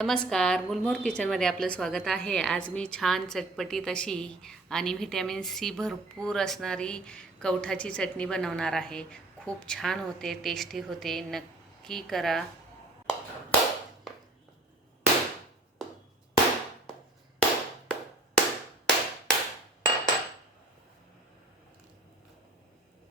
नमस्कार मुलमोर किचनमध्ये आपलं स्वागत आहे. आज मी छान चटपटीत अशी आणि व्हिटॅमिन सी भरपूर असणारी कवठाची चटणी बनवणार आहे. खूप छान होते टेस्टी होते. नक्की करा.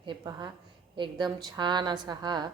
हे पहा एकदम छान असा हा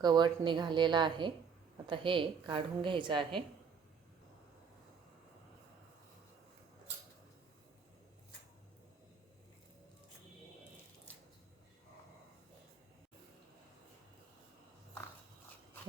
कवट निघालेला आहे. आता हे काढून घ्यायचं आहे.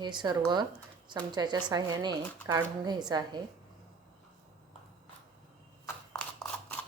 हे सर्व चमच्याच्या साह्याने काढून घ्यायचं आहे.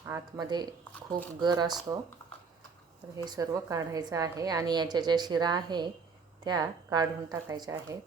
आतमध्ये खूप गर असतो. तर हे सर्व काढायचं आहे आणि याच्या ज्या शिरा आहे त्या काढून टाकायच्या आहेत.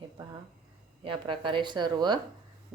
हे पहा या प्रकारे सर्व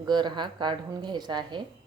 गर हा काढून घ्यायचा आहे.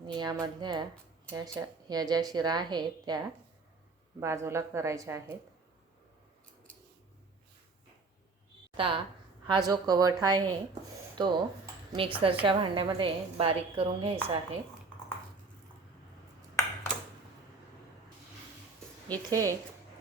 आणि यामधल्या ह्या श ह्या ज्या शिरा आहेत त्या बाजूला करायच्या आहेत. आता हा जो कवठ आहे तो मिक्सरच्या भांड्यामध्ये बारीक करून घ्यायचा आहे. इथे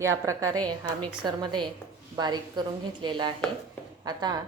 या प्रकारे हा मिक्सरमध्ये बारीक करून घेतलेला आहे. आता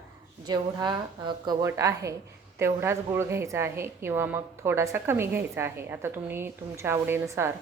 जेवढा कवट आहे तेवढाच गूळ घ्यायचा आहे किंवा मग थोडासा कमी घ्यायचा आहे. आता तुम्ही तुमच्या आवडीनुसार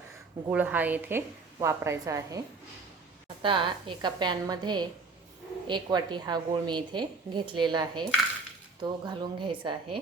गूळ हा इथे वापरायचा आहे. आता एका पॅनमध्ये एक वाटी हा गूळ मी इथे घेतलेला आहे. तो घालून घ्यायचा आहे.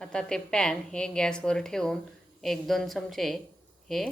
आता ते पॅन हे गॅसवर ठेवून एक दोन चमचे हे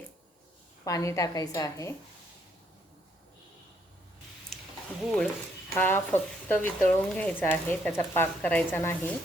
पाणी टाकायचं आहे. गूळ हा फक्त वितळून घ्यायचा आहे त्याचा पाक करायचा नाही.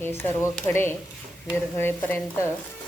हे सर्व खडे विरघळेपर्यंत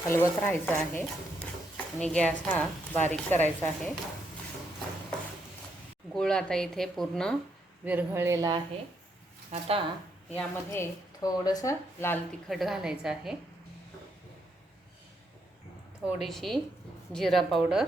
हलवत राहायचं आहे आणि गॅस हा बारीक करायचा आहे. गूळ आता इथे पूर्ण विरघळलेला आहे. आता यामध्ये थोडंसं लाल तिखट घालायचं आहे. थोडीशी जिरा पावडर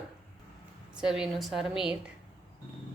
चवीनुसार मीठ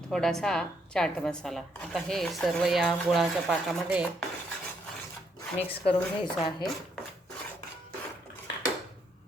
थोडासा चाट मसाला. आता हे सर्व या गुळाच्या पाकामध्ये मिक्स करून घ्यायचं आहे.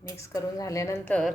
मिक्स करून झाल्यानंतर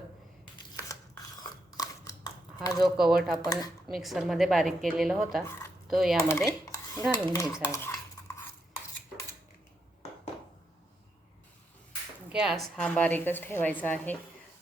हा जो कवट आपण मिक्सरमध्ये बारीक केलेला होता तो यामध्ये घालून घ्यायचा आहे. गॅस हा बारीकच ठेवायचा आहे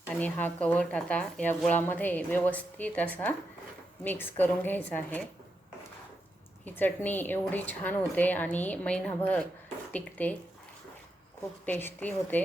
आणि हा कवट आता या गुळामध्ये व्यवस्थित असा मिक्स करून घ्यायचं आहे. ही चटणी एवढी छान होते आणि महिनाभर टिकते. खूप टेस्टी होते.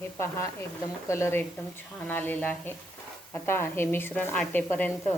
हे पहा एकदम कलर एकदम छान आलेला आहे. आता हे मिश्रण आटेपर्यंत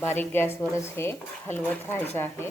बारीक गॅसवरच हे हलवत राहायचं आहे.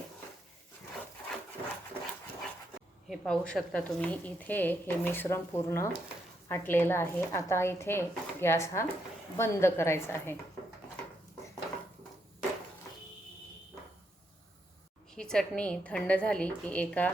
हे पाहू शकता तुम्ही इथे हे मिश्रण पूर्ण आटलेला आहे. आता इथे गॅस हा बंद करायचा आहे. ही चटणी थंड झाली की एका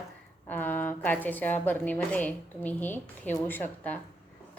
काचेच्या बरणीमध्ये तुम्ही ही ठेवू शकता.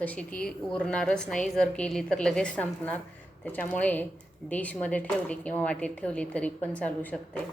तशी ती उरणारच नाही जर केली तर लगेच संपणार. त्याच्यामुळे डिशमध्ये ठेवली किंवा वाटीत ठेवली तरी पण चालू शकते.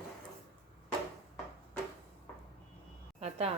आता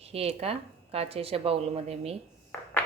ही एका काचेच्या बाऊलमध्ये मी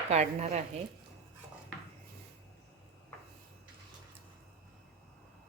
काढणार आहे.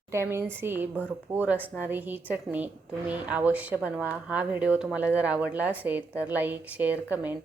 व्हिटॅमिन सी भरपूर असणारी ही चटणी तुम्ही अवश्य बनवा. हा व्हिडिओ तुम्हाला जर आवडला असेल तर लाईक शेअर कमेंट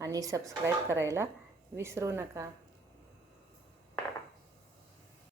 आणि सबस्क्राईब करायला विसरू नका.